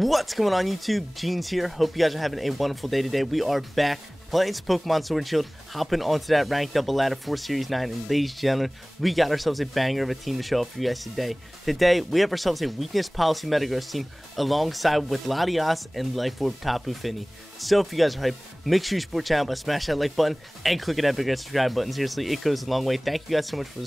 What's going on YouTube? Jeans here. Hope you guys are having a wonderful day today. We are back playing some Pokemon Sword and Shield, hopping onto that ranked double ladder for Series 9. And ladies and gentlemen, we got ourselves a banger of a team to show up for you guys today. Today, we have ourselves a weakness policy Metagross team alongside with Latias and Life Orb Tapu Fini. So if you guys are hyped, make sure you support channel by smashing that like button and clicking that big red subscribe button. Seriously, it goes a long way. Thank you guys so much for the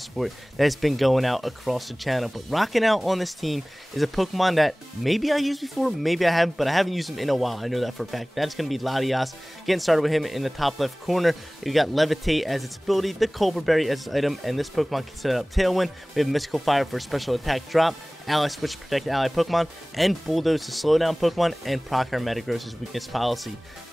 support that has been going out across the channel. But rocking out on this team is a Pokemon that maybe I used before, maybe I haven't, but I haven't used him in a while. I know that for a fact. That's going to be Latias. Getting started with him in the top left corner. We got Levitate as its ability, the Colbur Berry as its item, and this Pokemon can set up Tailwind. We have Mystical Fire for special attack drop. Ally Switch to protect ally Pokemon, and Bulldoze to slow down Pokemon, and proc our Metagross's weakness policy.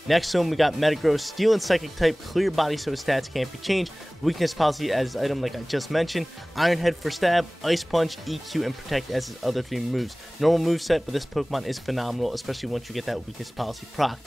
Next to him, we got Metagross, Steel and Psychic type, clear body so his stats can't be changed, weakness policy as his item like I just mentioned, Iron Head for stab, Ice Punch, EQ, and Protect as his other three moves. Normal move set, but this Pokemon is phenomenal, especially once you get that weakness policy proc.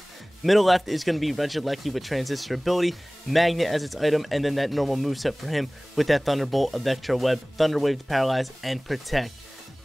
Middle left is going to be Regieleki with Transistor ability, Magnet as its item, and then that normal move set for him with that Thunderbolt, Electro Web, Thunder Wave to paralyze, and protect.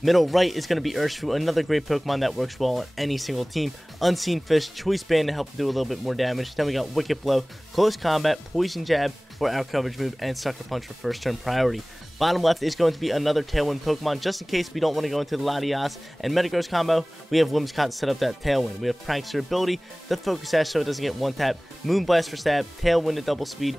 Middle right is going to be Urshifu, another great Pokemon that works well on any single team. Unseen Fist, Choice Band to help do a little bit more damage. Then we got Wicked Blow, Close Combat, Poison Jab for our coverage move, and Sucker Punch for first turn priority. Bottom left is going to be another Tailwind Pokemon, just in case we don't want to go into the Latias and Metagross combo. We have Whimsicott set up that Tailwind. We have Prankster ability, the Focus Sash so it doesn't get one tap, Moonblast for stab, Tailwind to double speed,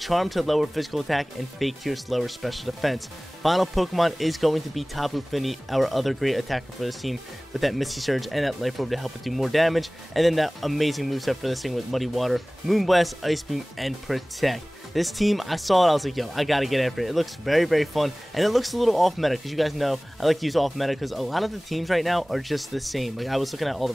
Charm to lower physical attack, and Fake Tears to lower special defense. Final Pokemon is going to be Tapu Fini, our other great attacker for this team, with that Misty Surge and that Life Orb to help it do more damage, and then that amazing moveset for this thing with Muddy Water, Moonblast, Ice Beam, and Protect. This team, I saw it, I was like, yo, I gotta get after it. It looks very, very fun, and it looks a little off meta, because you guys know I like to use off meta, because a lot of the teams right now are just the same. Like, I was looking at all the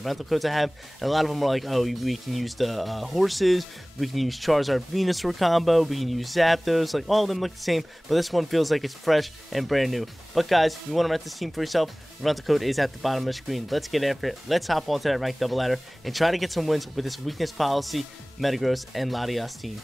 rental codes I have, and a lot of them are like, oh, we can use the uh, horses, we can use Charizard Venusaur combo, we can use Zapdos, like, all of them look the same, but this one feels like it's fresh and brand new. But guys, if you want to rent this team for yourself, rental code is at the bottom of the screen. Let's get after it. Let's hop onto that ranked double ladder and try to get some wins with this weakness policy, Metagross, and Latias team.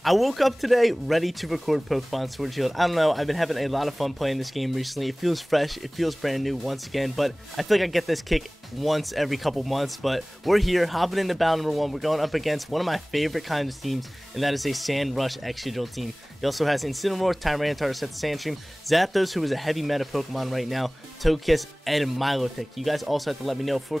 I woke up today ready to record Pokemon Sword Shield. I don't know, I've been having a lot of fun playing this game recently. It feels fresh, it feels brand new once again, but I feel like I get this kick once every couple months. But we're here, hopping into battle number one. We're going up against one of my favorite kinds of teams, and that is a Sand Rush Excadrill team. He also has Incineroar, Tyranitar set Sandstream, Zapdos, who is a heavy meta Pokemon right now, Togekiss, and Milotic. You guys also have to let me know for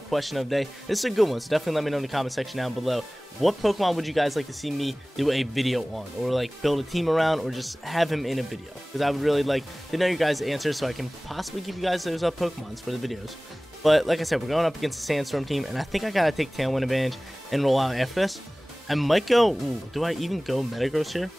question of the day. This is a good one, so definitely let me know in the comment section down below. What Pokemon would you guys like to see me do a video on, or like build a team around, or just have him in a video? Because I would really like to know your guys' answers so I can possibly give you guys those uh, Pokemons for the videos. But like I said, we're going up against the Sandstorm team, and I think I gotta take Tailwind advantage and roll out after this. I might go. Ooh, do I even go Metagross here?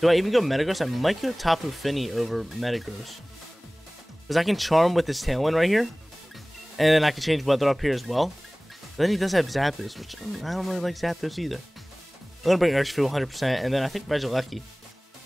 Do I even go Metagross? I might go Tapu Fini over Metagross. Because I can Charm with this Tailwind right here. And then I can change Weather up here as well. But then he does have Zapdos, which mm, I don't really like Zapdos either. I'm going to bring Urshifu 100%, and then I think Regieleki.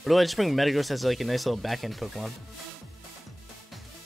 Or do I just bring Metagross as like a nice little back-end Pokemon?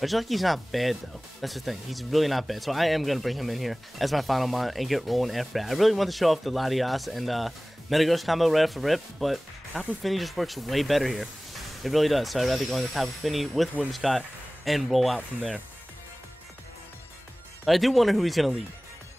Regieleki's not bad, though. That's the thing. He's really not bad. So I am to bring him in here as my final mon and get rolling after that. I really want to show off the Latias and uh, Metagross combo right off the rip, but Tapu Fini just works way better here. It really does. So I'd rather go into Tapu Fini with Whimsicott and roll out from there. I do wonder who he's to lead.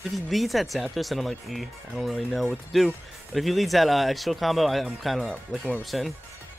If he leads that Zapdos, then I'm like, eh, I don't really know what to do. But if he leads that uh, Excadrill combo, I, am kind of liking where we're sitting.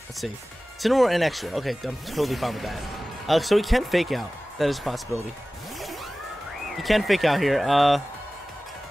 Let's see. Incineroar and Excadrill. Okay, I'm totally fine with that. Uh, so he can fake out. That is a possibility. He can fake out here. Uh,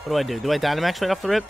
what do I do? Do I Dynamax right off the rip?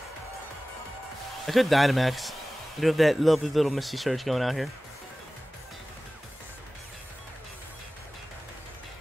I could Dynamax. I do have that lovely little Misty Surge going out here.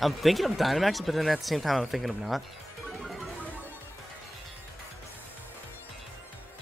I'm thinking of Dynamax, but then at the same time, I'm thinking of not.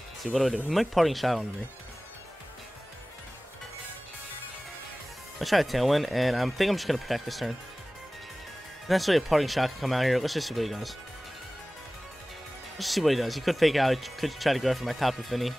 Let's see, what do I do? He might parting shot on me. Let's try a Tailwind, and I think I'm just going to protect this turn. That's really a parting shot can come out here. Let's just see what he does. Let's see what he does. He could fake out. He could try to go for my Tapu Fini.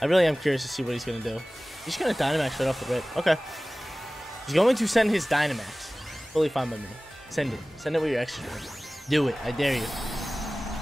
I really am curious to see what he's going to do. He's going to Dynamax right off the rip. Okay. He's going to send his Dynamax. Fully fine by me. Send it. Send it with your Excadrill Do it. I dare you.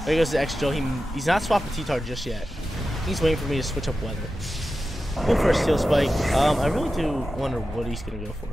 There goes the Excadrill he, He's not swapping T-Tar just yet. He's waiting for me to switch up weather. Go for a Steel Spike. Um, I really do wonder what he's to go for.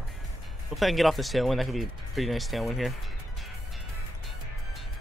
Hope I can get off this Tailwind. That could be a pretty nice Tailwind here.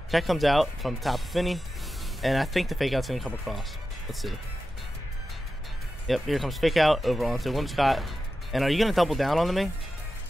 Check comes out from Tapu Fini, and I think the fake out's gonna come across. Let's see. Yep, here comes fake out over onto Whimsicott. And are you gonna double down on me?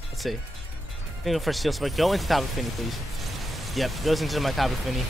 Let's see. I'm gonna go for a Steel Spike. Go into Tapu Fini, please. Yep, goes into my Tapu Fini.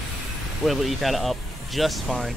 We're able to eat that up just fine.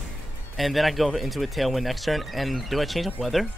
And then I go into a Tailwind next turn. And do I change up weather?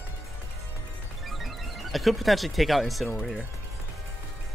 I could potentially take out Incineroar here.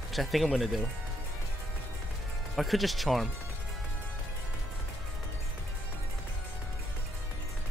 Which I think I'm gonna do. Or I could just Charm.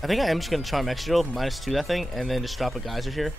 I think I am just going to Charm Excadrill, minus 2 that thing, and then just drop a Geyser here,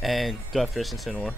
and go after this Incineroar.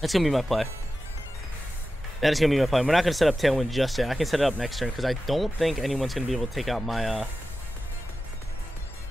That's going to be my play. That is going to be my play. We're not going to set up Tailwind just yet. I can set it up next turn, because I don't think anyone's going to be able to take out my, uh,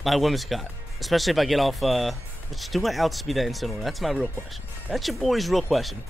my Whimsicott. Especially if I get off, uh, which do I outspeed that Incineroar? That's my real question. That's your boy's real question.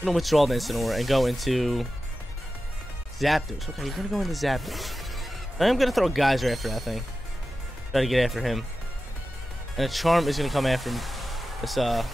I'm to withdraw the Incineroar and go into Zapdos. Okay, you're to go into Zapdos. I am to throw Geyser after that thing. Try to get after him. And a Charm is to come after this, uh...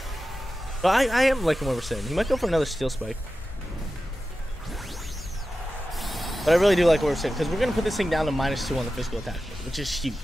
But I, I am liking what we're saying. He might go for another Steel Spike. But I really do like what we're saying. Because we're to put this thing down to minus 2 on the physical attack. Which is huge.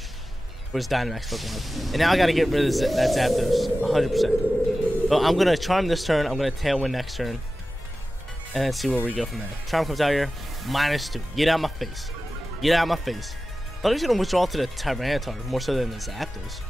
His Dynamax Pokemon. And now I got to get rid of that Zapdos. 100%. But I'm to Charm this turn. I'm to Tailwind next turn. And then see where we go from there. Charm comes out here. Minus 2. Get out of my face. Get out of my face. Thought he was to withdraw to the Tyranitar more so than the Zapdos.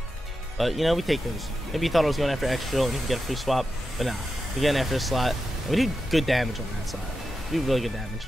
But, you know, we take those. Maybe he thought I was going after Excadrill and he can get a free swap. But nah, we're getting after a slot. And we do good damage on that slot. We do really good damage.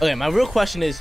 Okay, my real question is,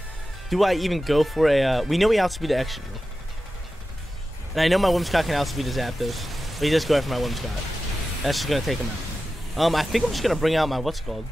do I even go for a... Uh, we know we outspeed the Excadrill. And I know my Whimsicott can outspeed the Zapdos. But he just go after my Whimsicott. That's just going to take him out. Um, I think I'm just going to bring out my... What's called?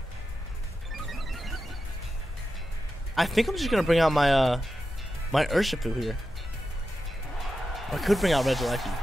I think I'm just gonna bring out my uh my Urshifu here. I could bring out Regieleki.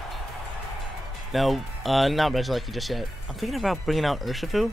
No, uh, not Regieleki just yet. I'm thinking about bringing out Urshifu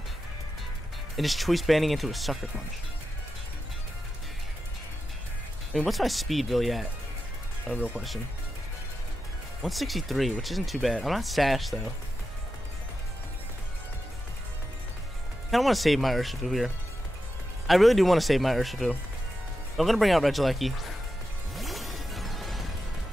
and just choice banding into a Sucker Punch. I mean, what's my speed really at? A real question. 163, which isn't too bad. I'm not Sash, though. I of want to save my Urshifu here. I really do want to save my Urshifu. I'm going to bring out Regieleki.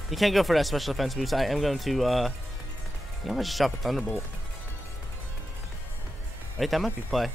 You can't go for that special defense boost. I am going to, uh... You know, I just drop a Thunderbolt. Right, that might be play.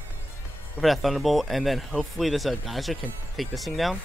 Go for that Thunderbolt, and then hopefully this uh, Geyser can take this thing down.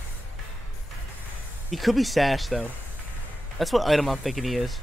He could be Sash, though. That's what item I'm thinking he is.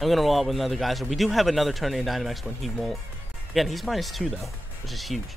I'm going to roll out with another Geyser. We do have another turn in Dynamax when he won't. Again, he's minus two, though, which is huge.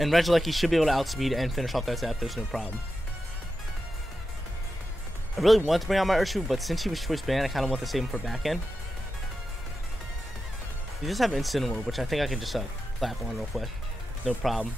And Regieleki should be able to outspeed and finish off that Zapdos, no problem. I really want to bring out my Urshifu, but since he was choice banned, I kind of want to save him for back end. He does have Incineroar, which I think I can just uh, clap on real quick. No problem.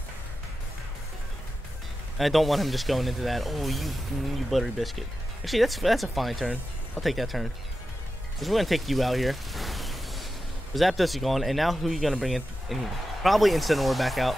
I don't want him just going into that. Oh, you you buttery biscuit. Actually, that's that's a fine turn. I'll take that turn. Because we're going to take you out here. Zapdos is gone, and now who are you going to bring in, in here? Probably Incineroar back out.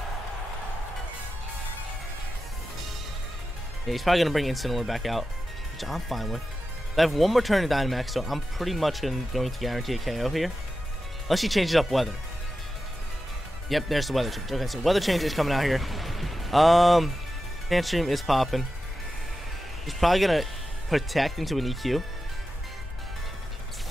Yeah, he's probably going to bring Incineroar back out, which I'm fine with. I have one more turn in Dynamax, so I'm pretty much going to guarantee a KO here. Unless he changes up weather. Yep, there's the weather change. Okay, so weather change is coming out here. Um, Sandstream is popping. He's probably to protect into an EQ.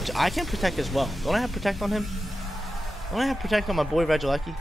Which I can protect as well. Don't I have protect on him? Don't I have protect on my boy Regieleki?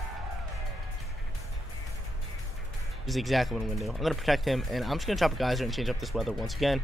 is exactly what I'm to do. I'm to protect him, and I'm just to drop a geyser and change up this weather once again,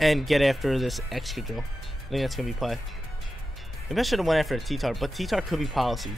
and get after this Excadrill. I think that's to be play. Maybe I should have went after a T-Tar, but T-Tar could be policy.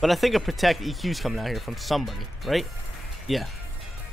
But I think a protect EQ is coming out here from somebody, right? Yeah.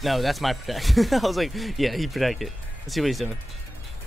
No, that's my protect. I was like, yeah, he protected. Let's see what he's doing.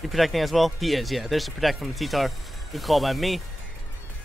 He protecting as well? He is, yeah. There's a protect from the T-Tar. Good call by me.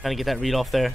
Trying to get that read off there.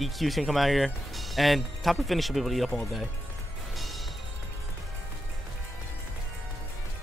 EQ's can come out here. And Tapu finish should be able to eat up all day.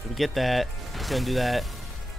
So we get that. He's gonna do that.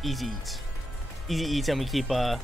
Easy eats. Easy eats and we keep uh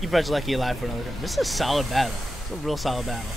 keep Regieleki alive for another turn. This is a solid battle. It's a real solid battle.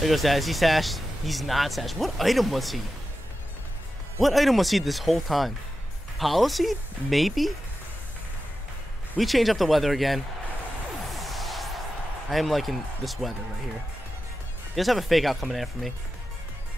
There goes that. Is he sashed? He's not Sash. What item was he? What item was he this whole time? Policy? Maybe? We change up the weather again. I am liking this weather right here. He have a fake out coming after me.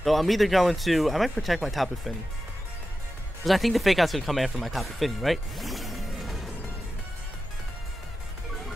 So I'm either going to... I might protect my Tapu Fini. Because I think the fake out's going to come after my Tapu Fini, right?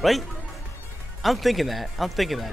Right? I'm thinking that. I'm thinking that.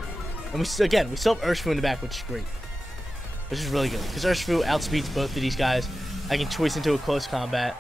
And we again, we still have Urshifu in the back, which is great. Which is really good. Because Urshifu outspeeds both of these guys. I can choice into a close combat.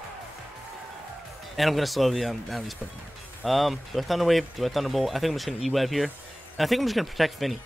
And I'm going to slow the um, down these Pokemon. Um, do I Thunder Wave? Do I Thunderbolt? I think I'm just going to E-Web here. And I think I'm just going to protect Fini.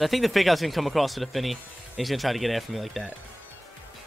I think the Fake Out's going to come across to the Fini. And he's going to try to get after me like that.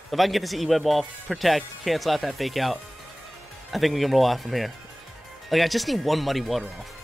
So if I can get this E-Web off, protect, cancel out that Fake Out, I think we can roll out from here. Like, I just need one Muddy Water off.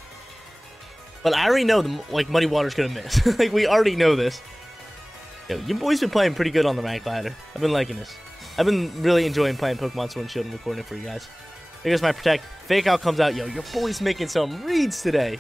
But I already know, the like, Muddy Water's to miss. like, we already know this. Yo, your boys been playing pretty good on the rank ladder. I've been liking this. I've been really enjoying playing Pokemon Sword and Shield and recording it for you guys. Here's my Protect. Fake Out comes out. Yo, your boy's making some reads today.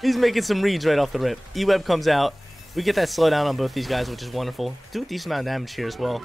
He's making some reads right off the rip. E-Web comes out. We get that slowdown on both these guys, which is wonderful. Do a decent amount of damage here as well.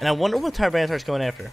And I wonder what Tyranitar's going after.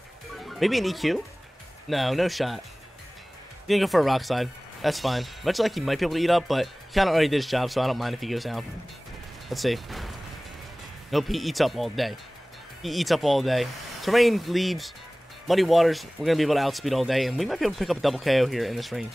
Maybe an EQ? No, no shot. He's gonna go for a Rock Slide. That's fine. Much like he might be able to eat up, but he kind of already did his job, so I don't mind if he goes down. Let's see. Nope, he eats up all day. He eats up all day. Terrain leaves. Muddy Waters, we're going to be able to outspeed all day, and we might be able to pick up a double KO here in this range.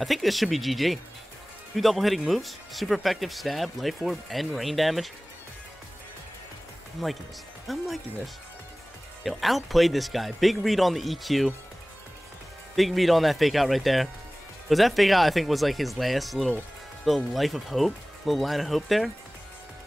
I think this should be GG. Two double hitting moves, super effective stab, life orb, and rain damage. I'm liking this. I'm liking this. Yo, outplayed this guy. Big read on the EQ. Big read on that fake out right there. Was that fake out, I think, was like his last little little life of hope? Little line of hope there?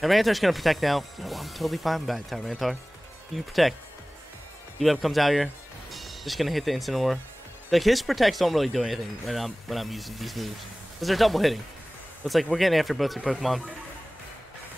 Tyranitar's gonna protect now. Yo, I'm totally fine with that, Tyranitar. You can protect. U-Web comes out here. Just gonna hit the Incineroar. Like his protects don't really do anything when I'm when I'm using these moves. Because they're double hitting. It's like we're getting after both your Pokemon.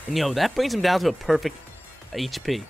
And yo, that brings him down to a perfect HP.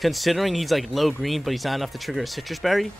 Considering he's like low green, but he's not enough to trigger a Sitrus Berry.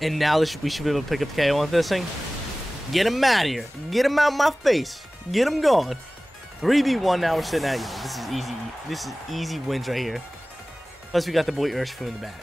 And now this, we should be able to pick up KO on this thing. Get him out of here. Get him out my face. Get him gone. 3v1 now we're sitting at you. This is easy. This is easy wins right here. Plus we got the boy Urshifu in the back.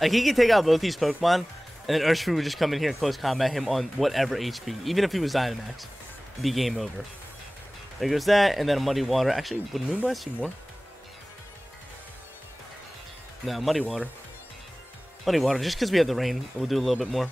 Like he could take out both these Pokemon, and then Urshifu would just come in here and close combat him on whatever HP. Even if he was Dynamax, it'd be game over. There goes that, and then a Muddy Water. Actually, would Moonblast do more? No, Muddy Water. Muddy Water, just because we have the rain, we'll do a little bit more.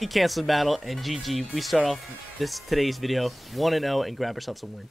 He canceled the battle, and GG. We start off this today's video 1-0 and grab ourselves a win.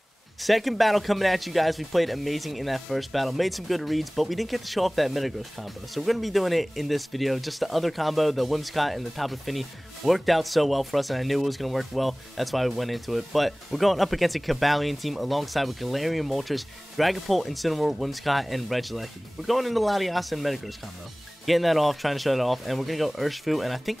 Second battle coming at you guys. We played amazing in that first battle. Made some good reads, but we didn't get to show off that Metagross combo. So we're going to be doing it in this video. Just the other combo, the Whimsicott and the Tapu Fini worked out so well for us, and I knew it was going to work well. That's why we went into it. But we're going up against a Cobalion team alongside with Galarian Moltres, Dragapult, Incineroar, Whimsicott, and Regieleki. We're going into Latias and Metagross combo. Getting that off, trying to shut it off, and we're going to go Urshifu and I think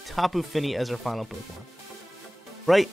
Tapu Fini as our final Pokemon. Right?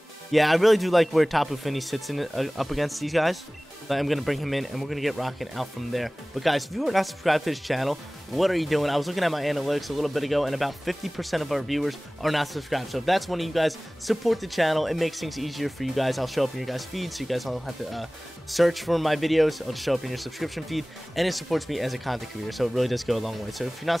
Yeah, I really do like where Tapu Fini sits in uh, up against these guys. I'm going to bring him in, and we're going to get rocking out from there. But guys, if you are not subscribed to this channel, what are you doing? I was looking at my analytics a little bit ago, and about 50% of our viewers are not subscribed. So if that's one of you guys, support the channel. It makes things easier for you guys. I'll show up in your guys' feed, so you guys don't have to uh, search for my videos. I'll just show up in your subscription feed, and it supports me as a content creator. So it really does go a long way. So if you're not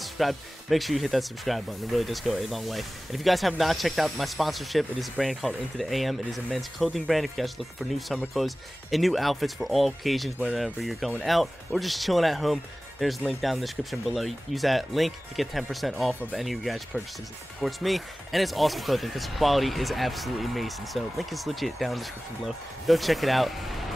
subscribed, make sure you hit that subscribe button. It really does go a long way. And if you guys have not checked out my sponsorship, it is a brand called Into the AM. It is a men's clothing brand. If you guys are looking for new summer clothes and new outfits for all occasions, whenever you're going out or just chilling at home, there's a link down in the description below. Use that link to get 10% off of any of your guys' purchases. It supports me, and it's awesome clothing because the quality is absolutely amazing. So link is legit down in the description below. Go check it out.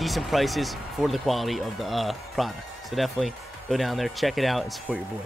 Decent prices for the quality of the uh, product. So definitely go down there, check it out, and support your boy.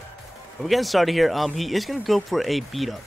We're getting started here. Um, he is gonna go for a beat up.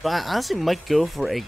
But I honestly might go for a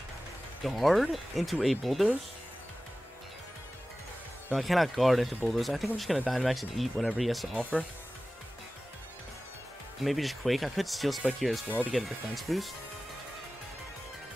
guard into a bulldoze. No, I cannot guard into Bulldoze. I think I'm just going to Dynamax and eat whatever he has to offer. Maybe just Quake. I could Steel Spike here as well to get a defense boost.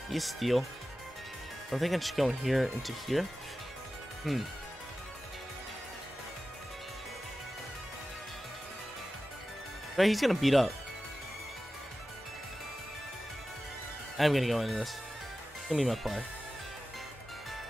He's Steel. I think I'm just going here into here. Hmm. Right, he's going to beat up. I'm going to go into this. It's going to be my play.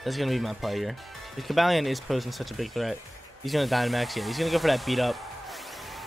That's going to be my play here. The Cobalion is posing such a big threat. He's going to Dynamax. Yeah, he's going to go for that beat up.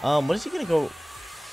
Um, what is he going to go...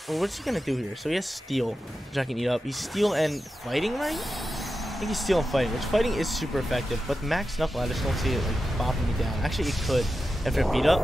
Well, what's he going to do here? So he has Steel, which I can eat up. He's Steel and Fighting, right? I think he's stealing fighting, which fighting is super effective, but max knuckle, I just don't see it like bopping me down. Actually, it could if it beat up.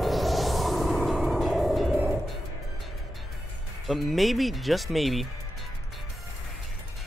But maybe, just maybe,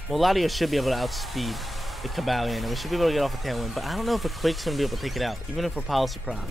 Latios should be able to outspeed the Cobalion, and we should be able to get off a tailwind. But I don't know if a Quake's going to be able to take it out, even if we're policy prop.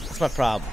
That's my problem.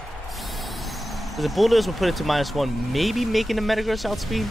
Because the Bulldoze will put it to minus one, maybe making the Metagross outspeed.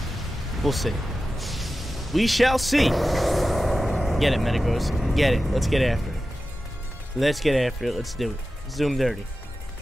We'll see. We shall see. Get it, Metagross. Get it. Let's get after it. Let's get after it. Let's do it. Zoom dirty.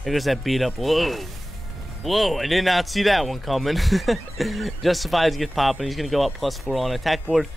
There goes that beat up. Whoa. Whoa, I did not see that one coming. Justified gets popping. He's going to go up plus four on attack board.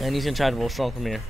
And he's to try to roll strong from here.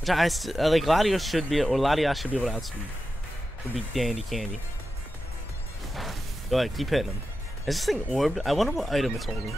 Which I, uh, like, Latios should be, or Latias should be able to outspeed. Would be dandy candy. Go ahead, keep hitting him. Is this thing orbed? I wonder what item it's holding.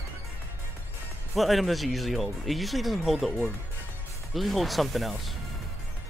What item does it usually hold? It usually doesn't hold the orb. It usually holds something else.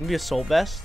Maybe Assault Vest?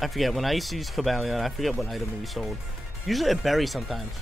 I forget. When I used to use Cobalion, I forget what item we sold. Usually a berry sometimes.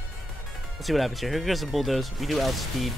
Let's see what happens here. Here goes the bulldoze. We do outspeed.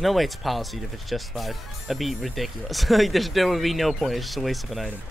No way it's policy if it's justified. That'd be ridiculous. like there would be no point. It's just a waste of an item.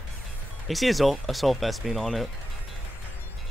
You see a soul, Assault Vest being on it.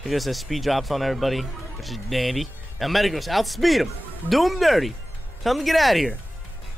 Here goes the speed drops on everybody, which is dandy. Now Metagross, outspeed him. Do him dirty. Tell him to get out of here.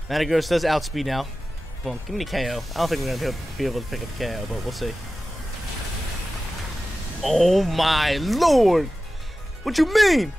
Metagross does outspeed now. Boom, give me the KO. I don't think we're going to be able to pick up KO, but we'll see. Oh my lord! What you mean?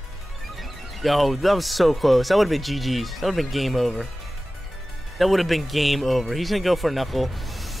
Yo, that was so close. That would have been GG's. That would have been game over. That would have been game over. He's going to go for a knuckle.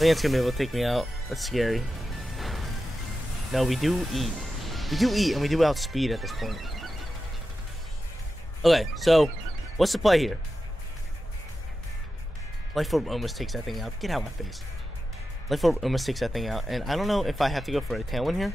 It's going to be able to take me out. That's scary. No, we do eat. We do eat, and we do outspeed at this point. Okay, so, what's the play here? Life Orb almost takes that thing out. Get out of my face. Life Orb almost takes that thing out, and I don't know if I have to go for a Tailwind here.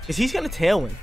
Because he's got a Tailwind.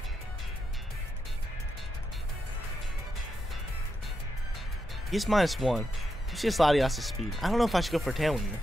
He's minus one. You see Latias' speed. I don't know if I should go for Tailwind here.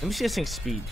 Let me see this thing's speed.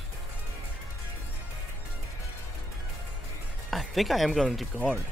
I think I am going to guard.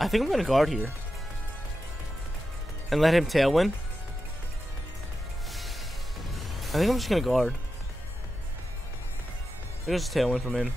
I think I'm going to guard here. And let him tailwind. I think I'm just to guard. There's a tailwind from him.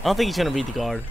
I don't think he's to read the guard.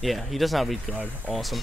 Yeah, he does not read guard. Awesome.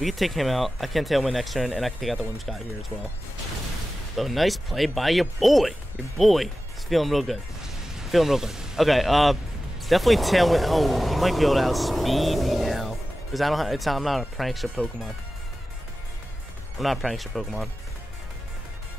We can take him out. I can tailwind next turn, and I can take out the Whimsicott here as well. So nice play by your boy. Your boy. He's feeling real good. Feeling real good. Okay, uh, definitely tailwind. Oh, he might be able to outspeed me now. Because I don't have, it's, I'm not a prankster Pokemon. I'm not a prankster Pokemon.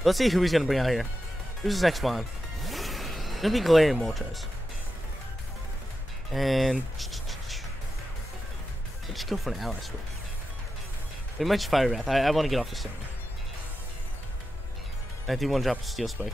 Let's see who he's going to bring out here. Who's his next one? It's going to be Galarian Moltres. And Let's just go for an ally switch. We might just fire wrath. I, I want to get off the center. I do want to drop a steel spike.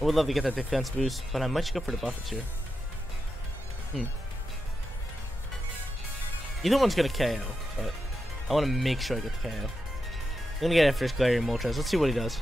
I would love to get that defense boost, but I might just go for the buffets here. Hmm. Either one's gonna KO, but I want to make sure I get the KO. I'm gonna get after this Galarian Moltres. Let's see what he does.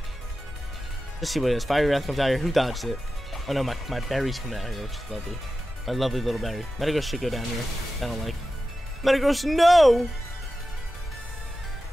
Let's see what it is. Fire Wrath comes out here. Who dodged it? Oh no, my, my berry's coming out here, which is lovely. My lovely little berry. Metagross should go down here. I don't like. Metagross, no!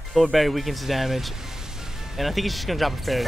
Forward berry weakens the damage. And I think he's just gonna drop a fairy.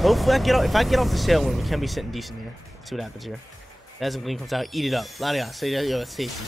Hopefully I get off if I get off the Tailwind, we can be sitting decent here. Let's see what happens here. Dazzling Gleam comes out, eat it up. Latias, say that yo, it's tasty.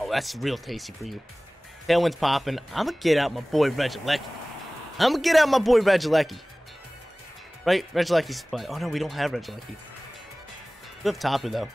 Oh, that's real tasty for you. Tailwind's popping. I'm gonna get out my boy Regieleki. I'm gonna get out my boy Regieleki. Right? Regieleki's play. Oh no, we don't have Regieleki. We have Tapu though.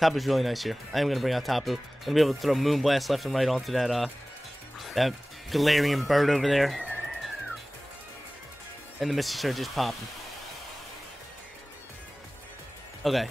Tapu's really nice here. I am going to bring out Tapu. I'm to be able to throw Moonblast left and right onto that, uh, that Galarian bird over there. And the Misty Surge is popping. Okay.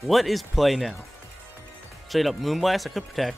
What is play now? Straight up Moonblast. I could protect.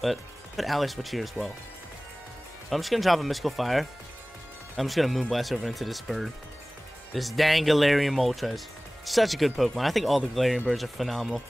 But put Ally Switch here as well. I'm just going to drop a Mystical Fire. I'm just going to Moonblast over into this bird. This dang Galarian Moltres. Such a good Pokemon. I think all the Galarian birds are phenomenal.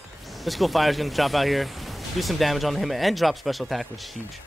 Mystical Fire is going to drop out here, do some damage on him, and drop Special Attack, which is huge.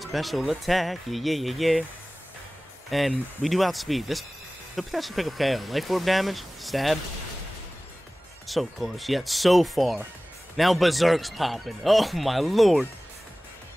Special Attack, yeah, yeah, yeah, yeah. And we do outspeed. This Could potentially pick up KO. Life Orb damage. Stab. So close, yet so far. Now Berserk's popping. Oh my lord.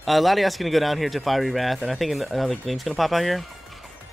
Uh, Latias gonna go down here to Fiery Wrath, and I think another Gleam's gonna pop out here.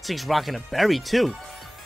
Thing's rocking a berry too.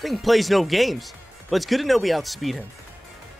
Thing plays no games, but it's good to know we outspeed him.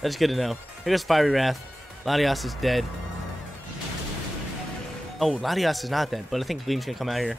That's good to know. Here goes Fiery Wrath. Latias is dead. Oh, Latias is not dead, but I think Gleam's gonna come out here.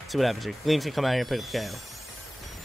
Let's see what happens here. Gleam's gonna come out here and pick up KO.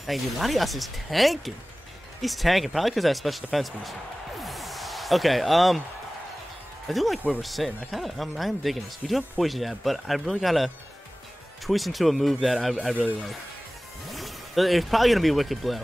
Dang, dude, Latias is tanking. He's tanking, probably because that special defense boost. Okay, um, I do like where we're sitting. I kind of, um, I am digging this. We do have poison jab, but I really gotta choice into a move that I, I really like. It's probably gonna be Wicked Blow.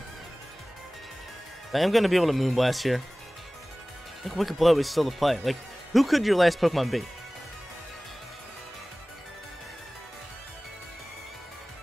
I am gonna be able to Moonblast here. I think Wicked Blow is still the play. Like, who could your last Pokemon be?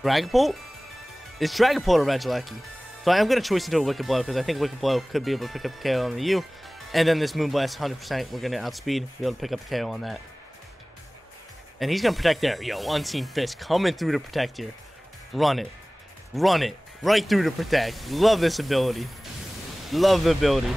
Dragapult? It's Dragapult or Regieleki. So I am going to choice into a Wicked Blow because I think Wicked Blow could be able to pick up the KO on the U. And then this Moonblast, 100%, we're going to outspeed, be able to pick up the KO on that. And he's going to protect there. Yo, Unseen Fist coming through to protect here. Run it. Run it. Right through to protect. Love this ability. Love the ability.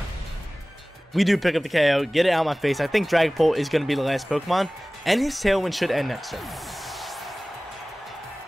We do pick up the KO. Get it out of my face. I think Dragapult is going to be the last Pokemon. And his Tailwind should end next turn.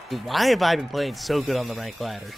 Dude, why have I been playing so good on the rank ladder?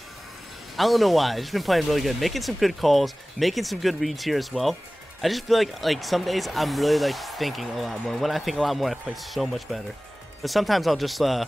I don't know why. I've just been playing really good. Making some good calls. Making some good reads here as well. I just feel like like some days I'm really like thinking a lot more. When I think a lot more, I play so much better. But sometimes I'll just uh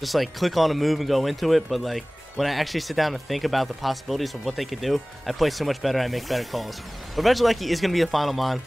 just like click on a move and go into it. But like when I actually sit down and think about the possibilities of what they could do, I play so much better. I make better calls. But Regieleki is gonna be the final mon.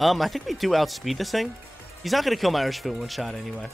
Um, I think we do outspeed this thing. He's not gonna kill my Urshifu one shot anyway.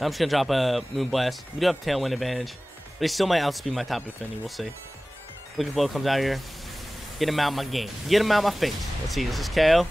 I'm just gonna drop a Moonblast. We do have Tailwind advantage, but he still might outspeed my Tapu Fini. We'll see. Wicked Blow comes out here. Get him out of my game. Get him out of my face. Let's see. This is KO.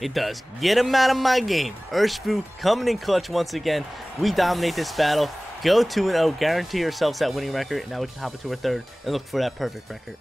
It does. Get him out of my game. Urshifu coming in clutch once again. We dominate this battle. Go 2-0. Guarantee yourselves that winning record. and Now we can hop into our third and look for that perfect record.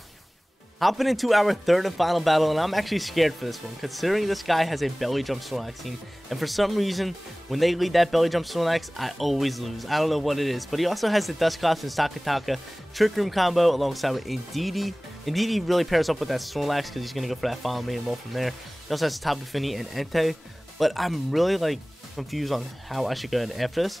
Hopping into our third and final battle, and I'm actually scared for this one, considering this guy has a Belly Drum Snorlax team, and for some reason, when they lead that Belly Drum Snorlax, I always lose. I don't know what it is, but he also has the Dusclops and Stakataka Trick Room combo alongside with Indeedee. Indeedee really pairs up with that Snorlax because he's going to go for that Follow Me and roll from there. He also has Tapu Fini and Entei, but I'm really like confused on how I should go after this.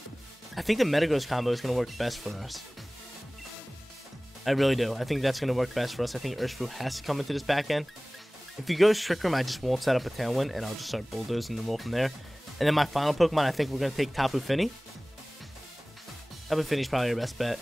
I think the Metagross combo is going to work best for us. I really do. I think that's going to work best for us. I think Urshifu has to come into this back end. If he goes Trick Room, I just won't set up a Tailwind, and I'll just start Bulldozing and roll from there. And then my final Pokemon, I think we're going to take Tapu Fini. Tapu Fini's probably our best bet.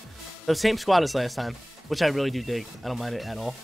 The same squad as last time, which I really do dig. I don't mind it at all.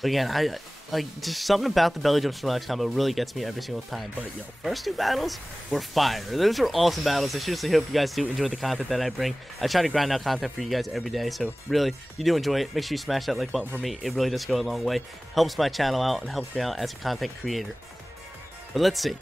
But again, I like, just something about the belly drum Snorlax combo really gets me every single time. But, yo, first two battles were fire. Those were awesome battles. I seriously hope you guys do enjoy the content that I bring. I try to grind out content for you guys every day. So, really, you do enjoy it. Make sure you smash that like button for me. It really does go a long way. Helps my channel out and helps me out as a content creator. But let's see.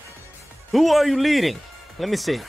Who are you leading? Let me see.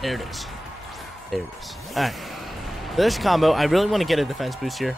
There it is. There it is. Alright. This combo, I really want to get a defense boost here.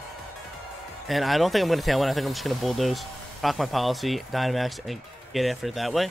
And I don't think I'm going to Tailwind. I think I'm just going to Bulldoze, rock my policy, Dynamax, and get after it that way.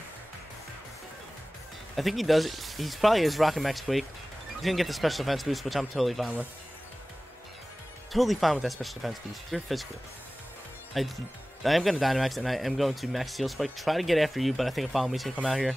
I think he does. He's probably is rocking Max Quake. He's going to get the special defense boost, which I'm totally fine with. Totally fine with that special defense boost. You're physical. I, I am going to Dynamax, and I am going to Max Steel Spike. Try to get after you, but I think a Follow Me's going to come out here.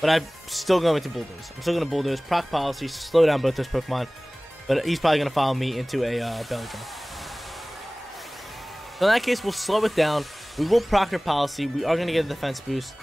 But I'm still going to Bulldoze. I'm still going to Bulldoze, proc policy, slow down both those Pokemon. But he's probably going to follow me into a uh, Belly Drum. So in that case, we'll slow it down. We will Proctor policy. We are going to get a defense boost.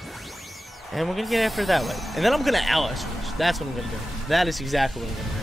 And we're going to get after it that way. And then I'm going to ally switch. That's what I'm going to do. That is exactly what I'm going to do.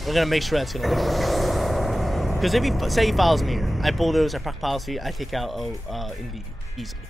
We're going to make sure that's going to work. Because if he, say he follows me here, I bulldoze, I proc policy, I take out, oh, uh, Indeedee, easily.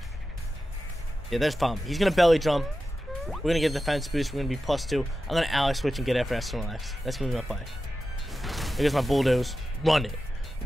Yeah, there's me. He's going to belly drum. We're going to get defense boost. We're going to be plus two. I'm going to ally switch and get after Snorlax. That's going to be my play. Here's my bulldoze. Run it.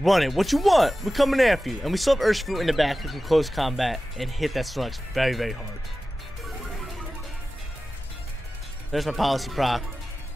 Run it. What you want? We're coming after you. And we still have Urshifu in the back who can close combat and hit that Snorlax very, very hard. There's my policy proc.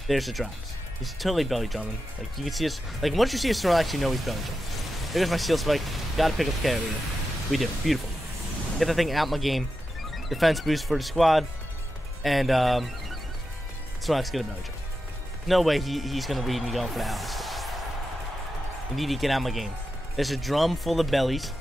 There's the drops. He's totally belly drumming. Like, you can see us. Like, once you see a Snorlax, you know he's belly drumming. There's my Steel Spike. Gotta pick up the carrier. We do. Beautiful. Get that thing out my game. Defense boost for the squad. And, um, Snorlax gonna belly drum. No way he, he's gonna read me going for the Alice. You need to get out of my game. There's a drum full of bellies.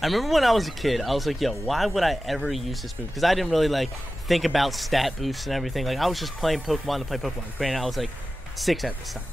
I remember when I was a kid, I was like, yo, why would I ever use this move? Because I didn't really, like, think about stat boosts and everything. Like, I was just playing Pokemon to play Pokemon. Granted, I was, like, six at this time.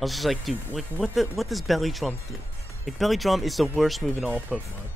I was just like, dude, like, what the, what does Belly Drum do? Like, Belly Drum is the worst move in all Pokemon.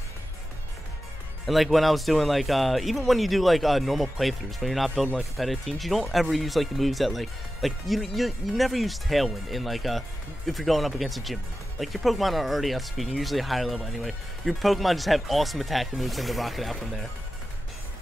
And like when I was doing like uh even when you do like uh normal playthroughs when you're not building like competitive teams, you don't ever use like the moves that like like you you you never use Tailwind in like uh if you're going up against a gym. Like your Pokemon are already at speed, usually a higher level anyway. Your Pokemon just have awesome attacking moves and the rocket out from there.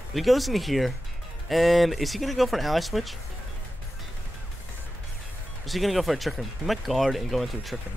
But he goes into here, and is he gonna go for an ally switch? Is he gonna go for a trick room? He might guard and go into a trick room.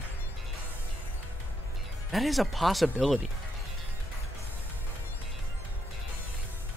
That is a possibility.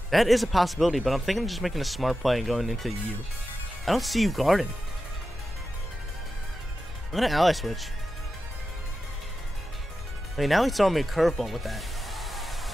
That is a possibility, but I'm thinking of just making a smart play and going into you. I don't see you guarding. I'm gonna ally switch. Okay, now he's throwing me a curveball with that.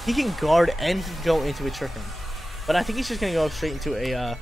He can guard and he can go into a trick room. But I think he's just gonna go straight into a uh,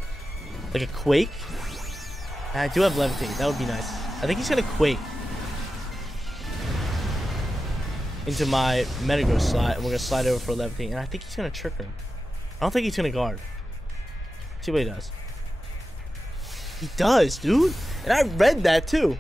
like a quake. And I do have levitate. That would be nice. I think he's gonna quake into my Metagross slot, and we're gonna slide over for levitate. And I think he's gonna trick him. I don't think he's gonna guard. See what he does. He does, dude. And I read that too.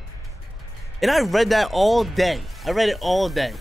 And I read that all day. I read it all day.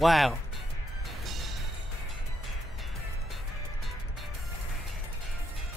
Wow.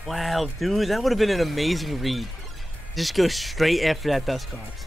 Wow, dude, that would have been an amazing read. Just go straight after that dust Dusclops.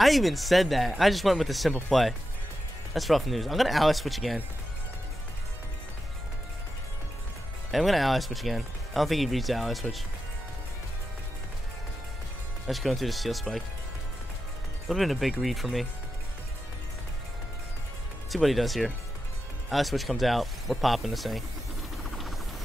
I even said that. I just went with a simple play. That's rough news. I'm gonna ally switch again. I'm gonna ally switch again. I don't think he reads the ally switch. Let's go into the steel spike. Would have been a big read for me. Let's see what he does here. Ally switch comes out. We're popping this thing.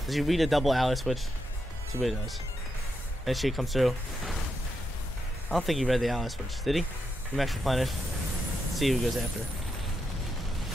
Does he read a double ally switch? Let's see what he does. That shit comes through. I don't think he read the ally switch. Did he? Max replenish. See who goes after.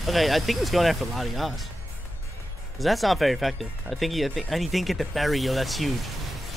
Okay, I think he's going after Latias. Because that's not very effective. I think he, I think, and he didn't get the berry, yo. That's huge.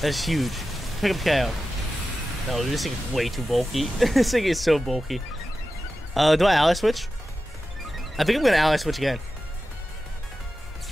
That's huge. Pick up KO. No, this thing is way too bulky. this thing is so bulky. Uh, do I ally switch? I think I'm gonna ally switch again.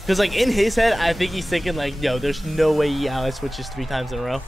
Because, like, in his head, I think he's thinking, like, yo, there's no way he ally switches three times in a row.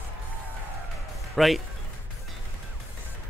Right?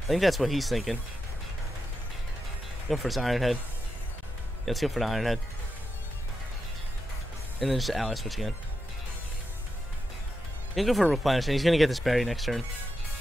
I think that's what he's thinking. Going for his Iron Head. Yeah, let's go for the Iron Head. And then just ally switch again. He's gonna go for a replenish, and he's gonna get this berry next turn.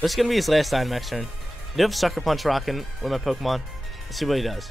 This is gonna be his last Dynamax turn. I do have Sucker Punch rocking with my Pokemon. Let's see what he does.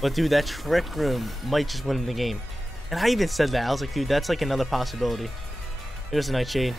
But dude, that Trick Room might just win the game. And I even said that. I was like, dude, that's like another possibility. Here's a Nightshade.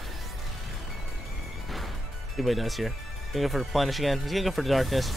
See what he does here. Gonna go for replenish again. He's gonna go for the darkness.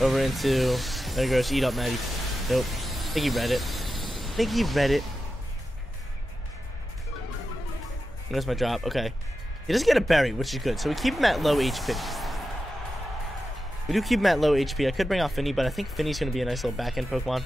Over into there goes eat up Maddie. Nope. I think he read it. I think he read it. There's my drop. Okay. He does get a berry, which is good. So we keep him at low HP. We do keep him at low HP. I could bring out Fini, but I think Fini's going to be a nice little back-end Pokemon.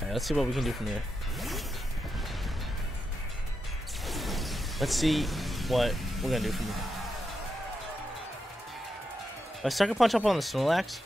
Alright, let's see what we can do from here. Let's see what we're going to do from here. I Sucker Punch up on the Snorlax,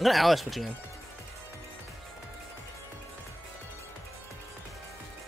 I'm gonna ally switch again.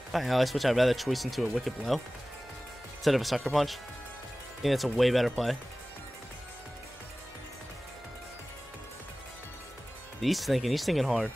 If I ally switch, I'd rather choice into a Wicked Blow instead of a Sucker Punch. I think that's a way better play. He's thinking. He's thinking hard.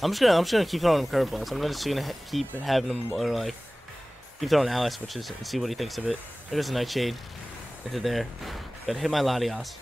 I'm just gonna. I'm just gonna keep throwing him curveballs. I'm just gonna keep having him or like keep throwing ally switches and see what he thinks of it. There's a Nightshade into there. Gotta hit my Latias.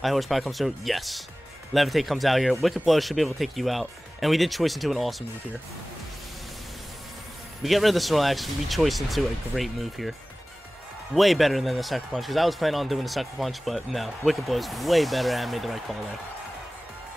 High horsepower comes through. Yes. Levitate comes out here. Wicked Blow should be able to take you out. And we did choice into an awesome move here. We get rid of the Snorlax. We choice into a great move here. Way better than the Sucker Punch. Because I was planning on doing the Sucker Punch, but no. Wicked Blow is way better I made the right call there.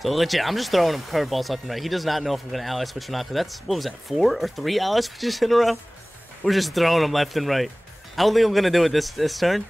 So legit, I'm just throwing him curveballs left and right. He does not know if I'm going to ally switch or not. Because that's, what was that, four or three ally switches in a row? We're just throwing him left and right. I don't think I'm going to do it this, this turn.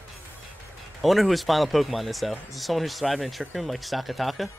I wonder who his final Pokemon is, though. Is it someone who's thriving in Trick Room, like Stakataka?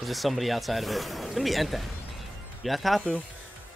Is there somebody outside of it? It's gonna be Entei. We got Tapu.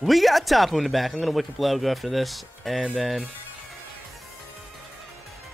We got Tapu in the back. I'm gonna Wicked Blow, go after this, and then...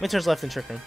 My turn's left and Trick Room.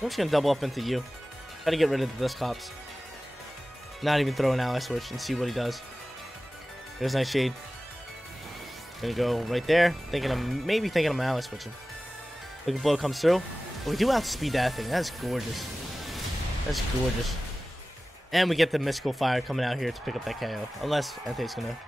I'm just gonna double up into you. Try to get rid of the Dusclops. Not even throw an ally switch and see what he does. There's Nightshade. Gonna go right there. Thinking I'm maybe thinking I'm ally switching. Wicked Blow comes through. Oh, we do outspeed that thing. That's gorgeous. That's gorgeous. And we get the Mystical Fire coming out here to pick up that KO. Unless Entei's gonna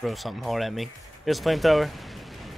throw something hard at me. Here's Flamethrower.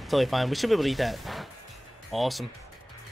Totally fine. We should be able to eat that. Awesome.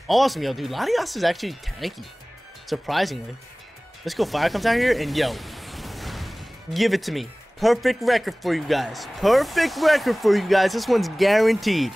Awesome, yo, dude. Latias is actually tanky. Surprisingly. Mystical Fire comes out here, and yo. Give it to me. Perfect record for you guys. Perfect record for you guys. This one's guaranteed.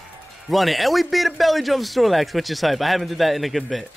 Run it. And we beat a Belly Drum Snorlax, which is hype. I haven't did that in a good bit.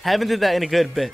Haven't did that in a good bit.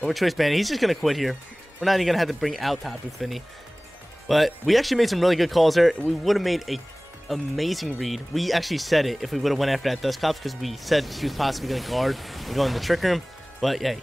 Overchoice Banner. He's just going to quit here. We're not even going to have to bring out Tapu Fini. But we actually made some really good calls there. We would have made a amazing read. We actually said it if we would have went after that Dusclops because we said she was possibly going to guard and go in the Trick Room. But, hey,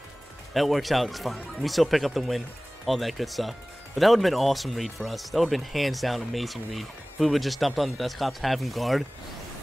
that works out. It's fine. We still pick up the win. All that good stuff. But that would have been awesome read for us. That would have been hands down amazing read. If we would have just dumped on the Dusclops, him guard.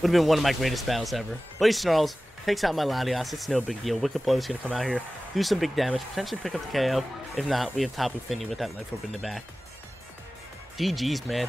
Would have been one of my greatest battles ever. But he snarls, takes out my Latias. It's no big deal. Wicked Blow is going to come out here, do some big damage, potentially pick up the KO. If not, we have Tapu Fini with that Life Orb in the back. GG's, man.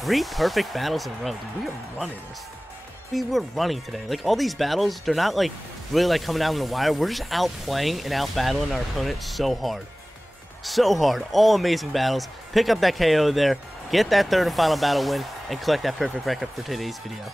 Three perfect battles in a row, dude. We are running this. We were running today. Like, all these battles, they're not, like, really, like, coming down the wire. We're just outplaying and outbattling our opponent so hard. So hard. All amazing battles. Pick up that KO there. Get that third and final battle win. And collect that perfect record for today's video.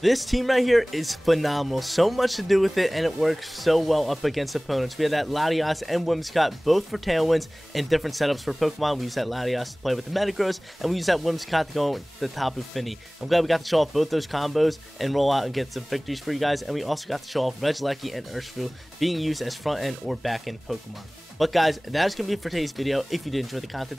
This team right here is phenomenal. So much to do with it, and it works so well up against opponents. We have that Latias and Whimsicott, both for tailwinds and different setups for Pokemon. We use that Latias to play with the Metagross, and we use that Whimsicott to go with the Tapu Fini. I'm glad we got to show off both those combos and roll out and get some victories for you guys. And we also got to show off Regieleki and Urshifu being used as front end or back end Pokemon. But guys, that is going to be it for today's video. If you did enjoy the content,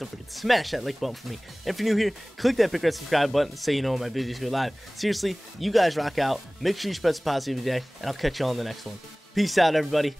don't forget to smash that like button for me. And if you're new here, click that big red subscribe button so you know when my videos go live. Seriously, you guys rock out. Make sure you spread some positivity today, and I'll catch you all in the next one. Peace out, everybody.